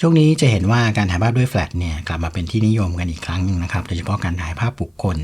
ช่วงนี้จะเห็นว่าการถ่ายภาพด้วยแฟลชเนี่ยกลับมาเป็นที่นิยมกันอีกครั้งหนึงนะครับ โดยเฉพาะการถ่ายภาพบุคคล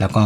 แล้วก็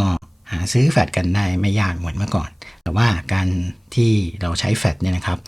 หาซื้อแฟลชกันได้ไม่ยากเหมือนเมื่อก่อน แต่ว่าการที่เราใช้แฟลชเนี่ยนะครับ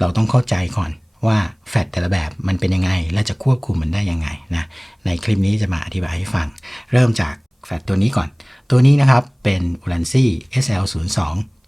เราต้องเข้าใจก่อนว่าแฟลชแต่ละแบบมันเป็นยังไง และจะควบคุมมันได้ยังไงนะในคลิปนี้จะมาอธิบายให้ฟัง เริ่มจากแฟลชตัวนี้ก่อน ตัวนี้นะครับเป็น u l a n c y SL02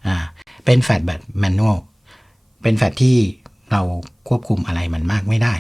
อ่าเป็นแฟลชแบบแมนนวลเป็นแฟลชที่เราควบคุมอะไรมันมากไม่ได้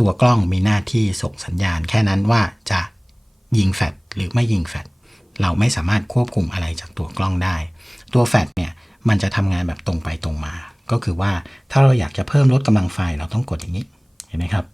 ตัวกล้องมีหน้าที่ส่งสัญญาณ แค่นั้นว่าจะยิงแฟลชหรือไม่ยิงแฟลชเราไม่สามารถควบคุมอะไรจากตัวกล้องได้ ตัวแฟลชเนี่ยมันจะทำงานแบบตรงไปตรงมา ก็คือว่าถ้าเราอยากจะเพิ่มลดกำลังไฟเราต้องกดอย่างนี้ เห็นไหมครับ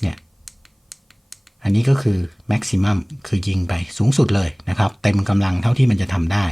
เนี่ย อันนี้ก็คือ maximum คือยิงไปสูงสุดเลยนะครับ เต็มกำลังเท่าที่มันจะทำได้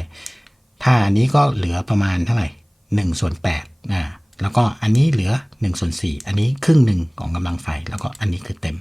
ถ้าอันนี้ก็เหลือประมาณเท่าไหร่1ส่วน8อ่า แล้วก็อันนี้เหลือ1ส่วน4อันนี้ครึ่งหนึ่งของกำลังไฟ แล้วก็อันนี้คือเต็ม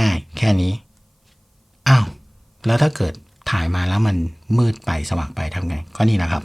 ง่ายๆ แค่นี้ อ้าว แล้วถ้าเกิดถ่ายมาแล้วมันมืดไปสว่างไปทำไง ก็นี่นะครับ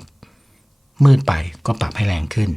มืดไปก็ปรับให้แรงขึ้น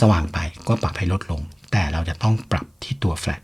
สว่างไปก็ปรับให้ลดลง แต่เราจะต้องปรับที่ตัวแฟลช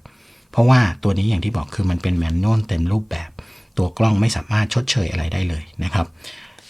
เพราะว่าตัวนี้อย่างที่บอกคือมันเป็นแมนนวลเต็มรูปแบบ ตัวกล้องไม่สามารถชดเชยอะไรได้เลยนะครับ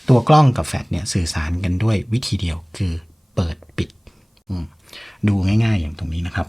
ตัวกล้องกับแฟลชเนี่ยสื่อสารกันด้วยวิธีเดียวคือเปิดปิด ดูง่ายๆอย่างตรงนี้นะครับ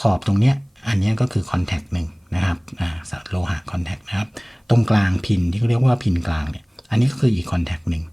ขอบตรงเนี้ยอันเนี้ยก็คือคอนแทคหนึ่งนะครับอ่าโลหะคอนแทคนะครับ ตรงกลางพินที่เขาเรียกว่าพินกลางเนี่ย อันนี้ก็คืออีกคอนแทคหนึ่ง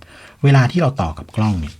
เวลาที่เราต่อกับกล้องเนี่ย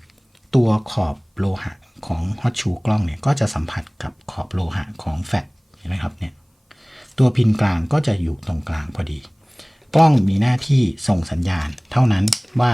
ตัวขอบโลหะของฮอตชูกล้องเนี่ยก็จะสัมผัสกับขอบโลหะของแฟลชเห็นไหมครับเนี่ย ตัวพินกลางก็จะอยู่ตรงกลางพอดี กล้องมีหน้าที่ส่งสัญญาณ เท่านั้นว่า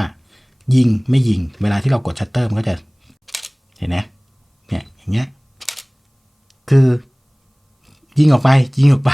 ยิงไม่ยิง เวลาที่เรากดชัตเตอร์มันก็จะเห็นไหม เนี่ยอย่างเงี้ยคือยิงออกไปยิงออกไป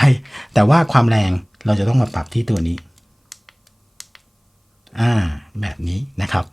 แต่ว่าความแรงเราจะต้องมาปรับที่ตัวนี้อ่าแบบนี้นะครับ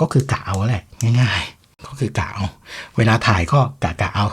ก็คือกะเอาแหละง่าย ๆ ก็คือกะเอา เวลาถ่ายก็กะกะเอา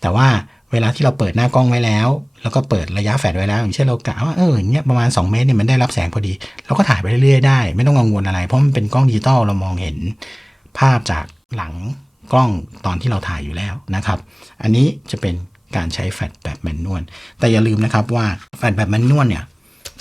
แต่ว่าเวลาที่เราเปิดหน้ากล้องไว้แล้ว แล้วก็เปิดระยะแฟลชไว้แล้วอย่างเช่นเรากะว่าเอออย่างเงี้ยประมาณ 2 เมตรเนี่ยมันได้รับแสงพอดี เราก็ถ่ายไปเรื่อยๆได้ ไม่ต้องกังวลอะไร เพราะมันเป็นกล้องดิจิตอลเรามองเห็นภาพจากหลัง กล้องตอนที่เราถ่ายอยู่แล้วนะครับ อันนี้จะเป็นการใช้แฟลชแบบแมนนวลแต่อย่าลืมนะครับว่าแฟลชแบบแมนนวลเนี่ย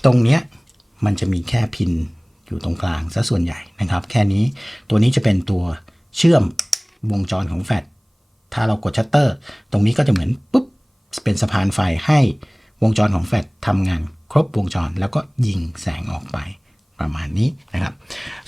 ตรงเนี้ยมันจะมีแค่พินอยู่ตรงกลางซะส่วนใหญ่นะครับ แค่นี้ตัวนี้จะเป็นตัวเชื่อมวงจรของแฟลชถ้าเรากดชัตเตอร์ ตรงนี้ก็จะเหมือนปุ๊บเป็นสะพานไฟให้วงจรของแฟลชทำงานครบวงจรแล้วก็ยิงแสงออกไป ประมาณนี้นะครับ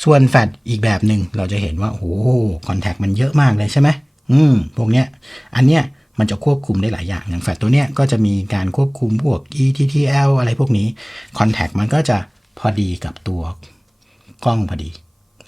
ส่วนแฟลชอีกแบบหนึ่งเราจะเห็นว่า โอ้โหคอนแทคมันเยอะมากเลยใช่ไหมอืมพวกเนี้ยอันเนี้ยมันจะควบคุมได้หลายอย่าง อย่างแฟลชตัวเนี้ยก็จะมีการควบคุมพวก ETTL อะไรพวกนี้คอนแทคมันก็จะพอดีกับตัวกล้องพอดี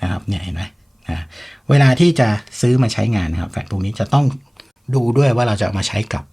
นะครับเนี่ยเห็นไหมนะเวลาที่จะซื้อมาใช้งานนะครับแฟลชพวกนี้จะต้องดูด้วยว่าเราจะมาใช้กับ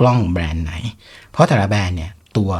กล้องแบรนด์ไหน เพราะแต่ละแบรนด์เนี่ยตัว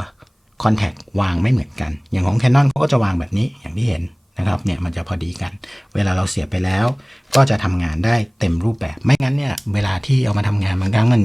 คอนแทควางไม่เหมือนกัน อย่างของ Canon เขาก็จะวางแบบนี้อย่างที่เห็นนะครับเนี่ยมันจะพอดีกัน เวลาเราเสียบไปแล้ว ก็จะทำงานได้เต็มรูปแบบ ไม่งั้นเนี่ยเวลาที่เอามาทำงานบางครั้งมัน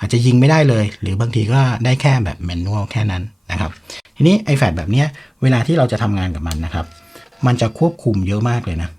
อาจจะยิงไม่ได้เลย หรือบางทีก็ได้แค่แบบแมนนวลแค่นั้นนะครับ ทีนี้ไอแฟดแบบเนี้ยเวลาที่เราจะทำงานกับมันนะครับ มันจะควบคุมเยอะมากเลยนะ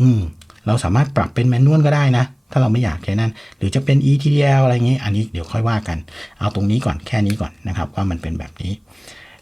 อืม เราสามารถปรับเป็นแมนนวลก็ได้นะ ถ้าเราไม่อยากแค่นั้น หรือจะเป็น E-TL อะไรอย่างนี้ อันนี้เดี๋ยวค่อยว่ากัน เอาตรงนี้ก่อนแค่นี้ก่อนนะครับ ว่ามันเป็นแบบนี้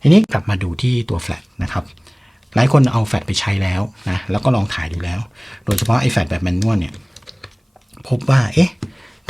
ทีนี้กลับมาดูที่ตัวแฟลชนะครับหลายคนเอาแฟลชไปใช้แล้วนะแล้วก็ลองถ่ายดูแล้ว โดยเฉพาะไอ้แฟลชแบบแมนนวลเนี่ยพบว่าเอ๊ะ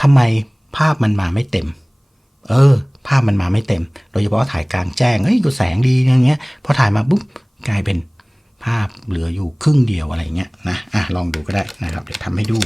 ทำไมภาพมันมาไม่เต็ม เออ ภาพมันมาไม่เต็ม โดยเฉพาะถ่ายกลางแจ้งเฮ้ยดูแสงดีอย่างเงี้ยพอถ่ายมาปุ๊บกลายเป็นภาพเหลืออยู่ครึ่งเดียวอะไรเงี้ยนะอะลองดูก็ได้นะครับเดี๋ยวทำให้ดู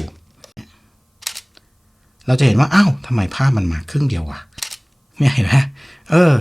เราจะเห็นว่าอ้าวทำไมภาพมันมาครึ่งเดียววะเนี่ยเห็นไหมเออ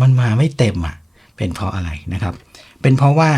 มันมาไม่เต็มอะ เป็นเพราะอะไรนะครับ เป็นเพราะว่า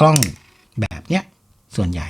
กล้องแบบเนี้ยส่วนใหญ่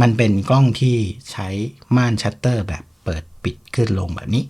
มันเป็นกล้องที่ใช้ม่านชัตเตอร์แบบเปิดปิดขึ้นลงแบบนี้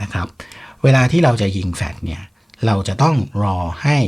นะครับ เวลาที่เราจะยิงแฟลชเนี่ย เราจะต้องรอให้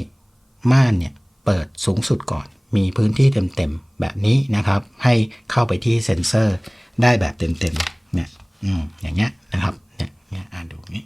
ม่านเนี่ยเปิดสูงสุดก่อน มีพื้นที่เต็มๆแบบนี้นะครับ ให้เข้าไปที่เซ็นเซอร์ได้แบบเต็มๆเนี่ยอืมอย่างเงี้ยนะครับเนี่ยเนี่ยอ่านดูนี้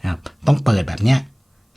นะครับต้องเปิดแบบเนี้ย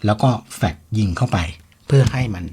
แล้วก็แฟลชยิงเข้าไป เพื่อให้มัน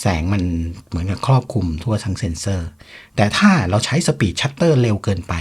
แสงมันเหมือนกับครอบคลุมทั่วทั้งเซ็นเซอร์ แต่ถ้าเราใช้สปีดชัตเตอร์เร็วเกินไป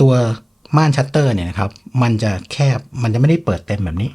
ตัวม่านชัตเตอร์เนี่ยนะครับมันจะแคบมันจะไม่ได้เปิดเต็มแบบนี้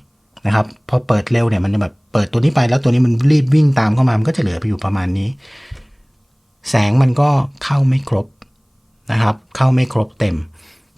นะครับพอเปิดเร็วเนี่ยมันจะแบบเปิดตัวนี้ไปแล้วตัวนี้มันรีบวิ่งตามเข้ามามันก็จะเหลือไปอยู่ประมาณนี้ แสงมันก็เข้าไม่ครบนะครับ เข้าไม่ครบเต็ม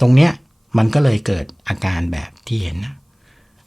ตรงเนี้ยมันก็เลยเกิดอาการแบบที่เห็นนะ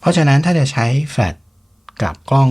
เพราะฉะนั้นถ้าจะใช้แฟลชกับกล้อง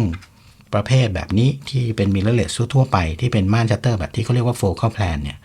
ประเภทแบบนี้ที่เป็นมิเรอร์เลสทั่วไปที่เป็นม่านชัตเตอร์แบบที่เขาเรียกว่าโฟกัสแพลนเนี่ย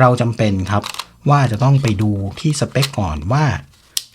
เราจำเป็นครับว่าจะต้องไปดูที่สเปคก่อนว่า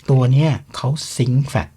ตัวเนี้ยเขาซิงค์แฟลช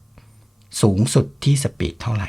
สูงสุดที่สปีดเท่าไหร่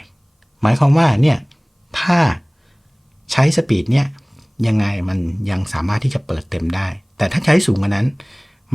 หมายความว่าเนี่ยถ้าใช้สปีดเนี่ยยังไงมันยังสามารถที่จะเปิดเต็มได้ แต่ถ้าใช้สูงกว่านั้น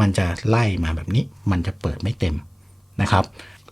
มันจะไล่มาแบบนี้ มันจะเปิดไม่เต็มนะครับ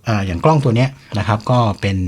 ออย่างกล้องตัวเนี้ยนะครับก็เป็น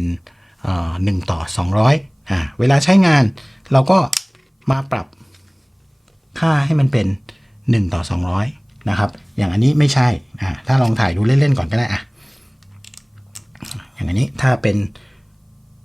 หนึ่งต่อ 200อ่าเวลาใช้งานเราก็มาปรับค่าให้มันเป็น 1 ต่อ 200 นะครับ อย่างอันนี้ไม่ใช่อ่าถ้าลองถ่ายดูเล่น ๆ ก่อนก็ได้อะอย่างอันนี้ถ้าเป็น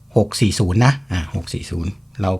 640 นะอ่า640 เรา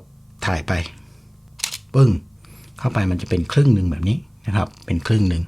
ถ่ายไป ปึ้ง เข้าไปมันจะเป็นครึ่งหนึ่งแบบนี้นะครับ เป็นครึ่งหนึ่ง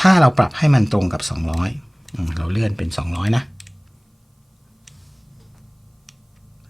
ถ้าเราปรับให้มันตรงกับ 200อืมเราเลื่อนเป็น 200 นะ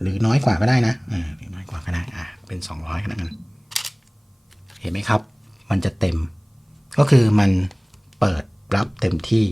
หรือน้อยกว่าก็ได้นะอ่าหรือน้อยกว่าก็ได้อ่าเป็น 200ก็แล้วกันเห็นไหมครับ มันจะเต็ม ก็คือมันเปิดรับเต็มที่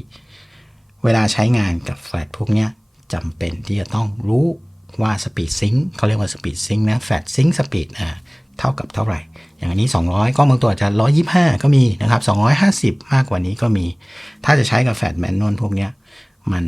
เวลาใช้งานกับแฟลชพวกเนี้ยจำเป็นที่จะต้องรู้ว่าสปีดซิงค์เขาเรียกว่าสปีดซิงค์นะแฟลชซิงค์สปีดอ่าเท่ากับเท่าไหร่ อย่างอันนี้ 200 ก็บางตัวอาจจะ 125 ก็มีนะครับ 250 มากกว่านี้ก็มี ถ้าจะใช้กับแฟลชแมนนวลพวกเนี้ยมัน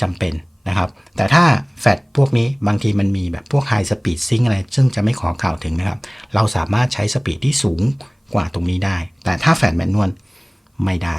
จำเป็น นะครับ แต่ถ้าแฟลชพวกนี้บางทีมันมีแบบพวกไฮสปีดซิงอะไร ซึ่งจะไม่ขอกล่าวถึงนะครับ เราสามารถใช้สปีดที่สูงกว่าตรงนี้ได้ แต่ถ้าแฟลชแมนนวลไม่ได้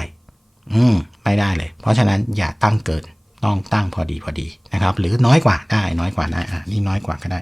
อืม ไม่ได้เลย เพราะฉะนั้นอย่าตั้งเกิน ต้องตั้งพอดีพอดีนะครับ หรือน้อยกว่าได้ น้อยกว่าได้อะนี่น้อยกว่าก็ได้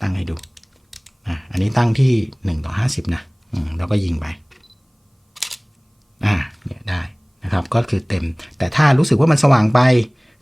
ตั้งให้ดูอะอันนี้ตั้งที่1ต่อ50 นะอืมแล้วก็ยิงไป อ่า เนี่ยได้นะครับ ก็คือเต็ม แต่ถ้ารู้สึกว่ามันสว่างไป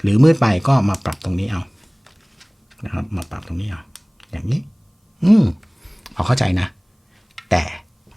หรือมืดไปก็มาปรับตรงนี้เอานะครับ มาปรับตรงนี้เอาอย่างนี้ อืมเอาเข้าใจนะ แต่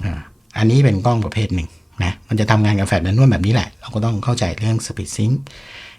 อ่าอันนี้เป็นกล้องประเภทหนึ่งนะมันจะทำงานกับแฟลชแมนนวลแบบนี้แหละ เราก็ต้องเข้าใจเรื่อง Speed Sync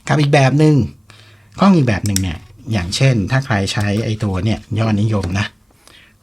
กับอีกแบบหนึ่งกล้องอีกแบบหนึ่งเนี่ย อย่างเช่น ถ้าใครใช้ไอตัวเนี่ยยอดนิยมนะ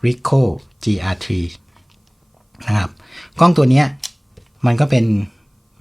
Ricoh GR3 นะครับกล้องตัวเนี้ยมันก็เป็น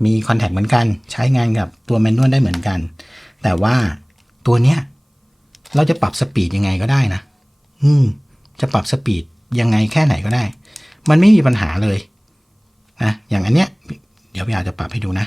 มีคอนแทคเหมือนกัน ใช้งานกับตัวแมนนวลได้เหมือนกัน แต่ว่าตัวเนี้ยเราจะปรับสปีดยังไงก็ได้นะ อืม จะปรับสปีดยังไงแค่ไหนก็ได้ มันไม่มีปัญหาเลยนะ อย่างอันเนี้ย เดี๋ยวพี่อาจจะปรับให้ดูนะ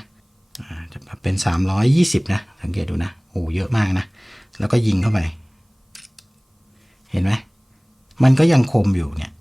จะปรับเป็น 320 นะ สังเกตดูนะ โอ้เยอะมากนะ แล้วก็ยิงเข้าไป เห็นไหม มันก็ยังคมอยู่เนี่ย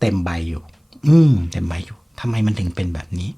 เต็มใบอยู่ อืม เต็มใบอยู่ทำไมมันถึงเป็นแบบนี้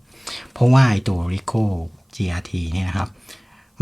เพราะว่าไอตัว Rico GRT เนี่ยนะครับ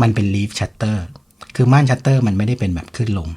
มันเป็น leaf shutter คือม่านชัตเตอร์มันไม่ได้เป็นแบบขึ้นลง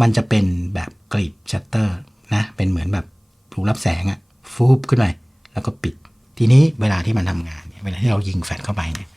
มันจะเป็นแบบกลีบชัตเตอร์นะ เป็นเหมือนแบบรูรับแสงอะฟูบขึ้นไปแล้วก็ปิด ทีนี้เวลาที่มันทำงานเนี่ยเวลาที่เรายิงแฟลชเข้าไปเนี่ย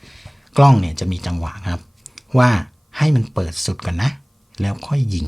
กล้องเนี่ยจะมีจังหวะครับ ว่าให้มันเปิดสุดก่อนนะ แล้วค่อยยิง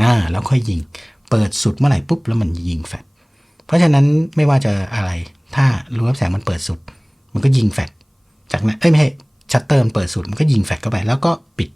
อ่าแล้วค่อยยิง เปิดสุดเมื่อไหร่ปุ๊บแล้วมันยิงแฟลชเพราะฉะนั้นไม่ว่าจะอะไร ถ้ารูรับแสงมันเปิดสุด มันก็ยิงแฟลชจากนั้นเอ้ยไม่ใช่ ชัตเตอร์มันเปิดสุดมันก็ยิงแฟลชเข้าไป แล้วก็ปิด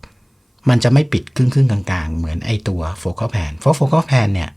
มันจะไม่ปิดครึ่งครึ่งๆกลางๆ เหมือนไอตัวโฟกัสแพนเพราะโฟกัสแพนเนี่ย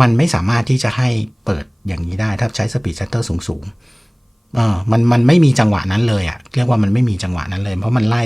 มันไม่สามารถที่จะให้เปิดอย่างนี้ได้ถ้าใช้สปีดชัตเตอร์สูงๆเออมันมันไม่มีจังหวะนั้นเลยอะเรียกว่ามันไม่มีจังหวะนั้นเลย เพราะมันไล่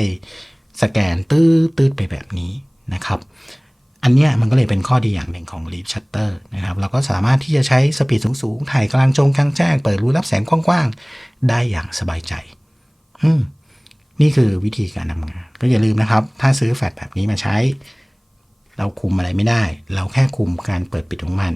สแกนตื้อตื้อไปแบบนี้นะครับ อันเนี้ยมันก็เลยเป็นข้อดีอย่างหนึ่งของ Leaf Shutter นะครับ เราก็สามารถที่จะใช้สปีดสูงๆ ถ่ายกลางจงกลางแจ้ง เปิดรูรับแสงกว้างๆ ได้อย่างสบายใจ อืม นี่คือวิธีการทำงาน ก็อย่าลืมนะครับ ถ้าซื้อแฟลชแบบนี้มาใช้ เราคุมอะไรไม่ได้ เราแค่คุมการเปิดปิดของมัน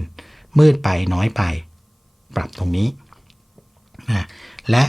มืดไปน้อยไป ปรับตรงนี้นะและ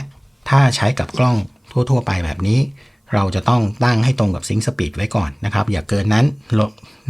ถ้าใช้กับกล้องทั่ว ๆ ไปแบบนี้ เราจะต้องตั้งให้ตรงกับซิงค์สปีดไว้ก่อนนะครับ อย่าเกินนั้น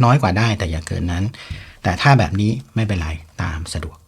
น้อยกว่าได้แต่อย่าเกินนั้น แต่ถ้าแบบนี้ไม่เป็นไรตามสะดวก